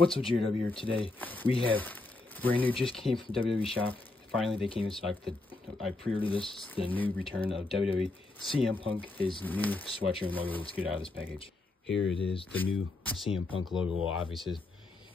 What's up, here? Today we have brand new, just came from WWE Shop. Finally, they came in stock. The, I pre-ordered this, the new return of WWE CM Punk, his new sweatshirt and logo. Let's get out of this package. Here it is, the new CM Punk logo. Well, obviously,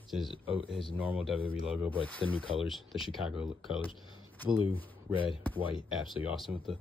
it's his, oh, his normal WWE logo, but it's the new colors, the Chicago colors. Blue, red, white. Absolutely awesome with the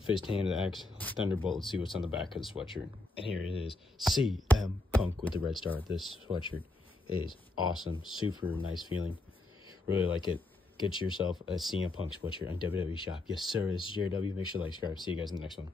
fist hand of the X, Thunderbolt. Let's see what's on the back of the sweatshirt. And here it is, CM Punk with the red star. This sweatshirt is awesome. Super nice feeling. Really like it. Get yourself a CM Punk sweatshirt on WWE Shop. Yes, sir. This is JW. Make sure to like, subscribe. See you guys in the next one.